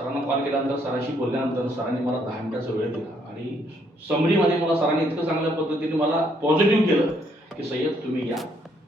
सरांना कॉल केल्यानंतर सरांशी बोलल्यानंतर सरांनी मला दहा मिनिटाचा वेळ दिला. आणि समरीमध्ये मला सरांनी इतकं चांगल्या पद्धतीने मला पॉझिटिव्ह केलं की सय्यद तुम्ही या.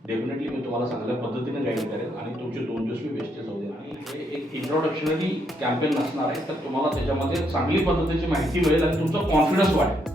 डेफिनेटली मी तुम्हाला चांगल्या पद्धतीने गाईड करेल आणि तुमचे दोन दिवस मी बेस्टेज होऊ देईन. आणि हे एक इंट्रोडक्शनरी कॅम्पेन नसणार आहे तर तुम्हाला त्याच्यामध्ये चांगली पद्धतीची माहिती मिळेल आणि तुमचा कॉन्फिडन्स वाढेल.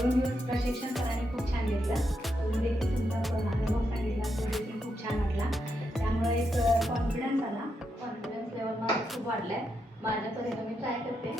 दोन दिवस प्रशिक्षण सरांनी खूप छान घेतलं देखील तुमचा अनुभव सांगितला तो देखील खूप छान वाटला. त्यामुळे एक कॉन्फिडन्स आला. कॉन्फिडन्स लेवल माझा खूप वाढलाय. माझ्या परीने मी ट्राय करते.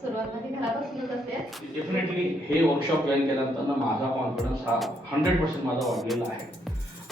सुरुवातमध्ये घरापासूनच असते. डेफिनेटली हे वर्कशॉप जॉईन केल्यानंतर माझा कॉन्फिडन्स हा हंड्रेड पर्सेंट माझा वाढलेला आहे.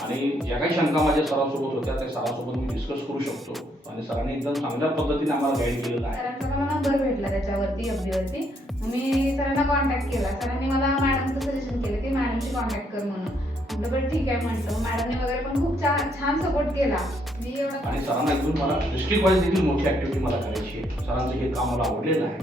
आणि ज्या काही शंका माझ्या सरांसोबत होत्या त्या सरांसोबत मी डिस्कस करू शकतो. आणि सरांनी एकदम चांगल्या पद्धतीने आम्हाला गाईड केलेलं आहे सरांचा मला नंबर भेटला त्याच्यावरती एफ वरती. मी सरांना कॉन्टॅक्ट केला. सरांनी मला मॅडमचं सजेशन केलं की मॅडमशी कॉन्टॅक्ट कर म्हणून. म्हटलं बरं ठीक आहे म्हटलं. मॅडमने वगैरे पण खूप छान छान सपोर्ट केला. मी एवढा आणि सरांना एकदम मला डिस्ट्रिक्ट वाईज देखील मोठी ऍक्टिव्हिटी मला करायची आहे. सरांचं हे काम मला आवडलेलं आहे.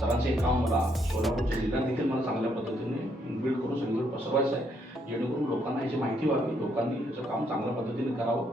सरांचं हे काम मला सोलापूरच्या जिल्ह्यात देखील मला चांगल्या पद्धतीने इनबिल्ड करून सगळीकडे पसरवायचं आहे. जेणेकरून लोकांना याची माहिती व्हावी. लोकांनी याचं काम चांगल्या पद्धतीने करावं.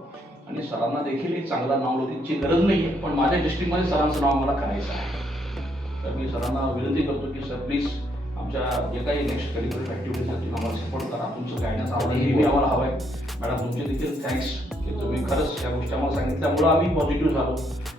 आणि सरांना देखील एक चांगला नाव लोकांची गरज नाही आहे पण माझ्या डिस्ट्रिक्टमध्ये सरांचं नाव मला करायचं आहे. तर मी सरांना विनंती करतो की सर प्लीज आमच्या जे काही नेक्स्ट करिक्युलर ॲक्टिव्हिटीज आहेत तुम्ही आम्हाला सपोर्ट करा. तुमचं गायडन्स आम्हाला नेहमी आम्हाला हवं आहे मॅडम तुमचे देखील थँक्स की तुम्ही खरंच या गोष्टी आम्हाला सांगितल्यामुळं आम्ही पॉझिटिव्ह झालो.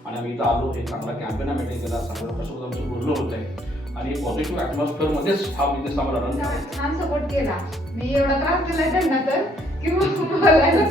आणि आम्ही इथं आलो. एक चांगला कॅम्पेन आम्ही अटेंड केला. चांगलं लोकांसोबत आमचं बोलणं होत आहे. आणि पॉझिटिव्ह ॲटमॉस्फिअरमध्येच हा बिझनेस आम्हाला रन छान सपोर्ट केला. मी एवढा त्रास दिलाय त्यांना तर की मग बोलायला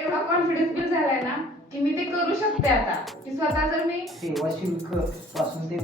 एवढा कॉन्फिडन्स बिल्ड झालाय ना की मी ते करू शकते आता. की स्वतः जर मी सेवा शुल्कपासून ते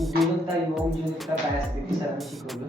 उद्योजकता युवा उद्योजकता काय असते ते सरांनी शिकवलं.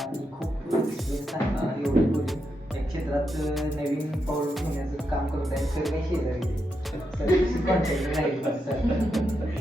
आणि खूप एक्सपिरियन्स आहे. एवढी बोली. या क्षेत्रात नवीन पाऊल घेण्याचं काम करत आहे सर काही शेजारी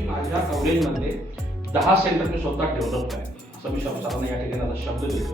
माझ्या कव्हरेजमध्ये दहा सेंटर मी स्वतः डेव्हलप आहे असं या ठिकाणी आता शब्द लिहितो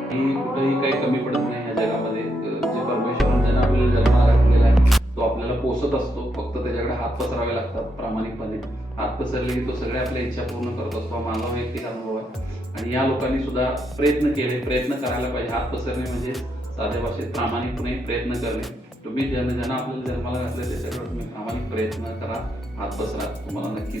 आणि कुठेही काही कमी पडत नाही या जगामध्ये. अं, जे परमेश्वरांच्या आपल्याला जन्माला घातलेला आहे तो आपल्याला पोसत असतो. फक्त त्याच्याकडे हात पसरावे लागतात प्रामाणिकपणे. हात पसरले की तो सगळ्या आपल्या इच्छा पूर्ण करत असतो. हा माझा वैयक्तिक अनुभव आहे. आणि या लोकांनी सुद्धा प्रयत्न केले प्रयत्न करायला पाहिजे. हात पसरणे म्हणजे साध्या भाषेत प्रामाणिकपणे प्रयत्न करणे. तुम्ही ज्यांना ज्यांना आपल्याला जन्माला घातले त्याच्याकडे तुम्ही प्रामाणिक प्रयत्न करा. हात पसरा तुम्हाला नक्की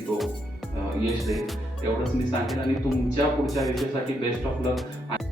तो यश देईल. एवढंच मी सांगेन आणि तुमच्या पुढच्या आयुष्यासाठी बेस्ट ऑफ लक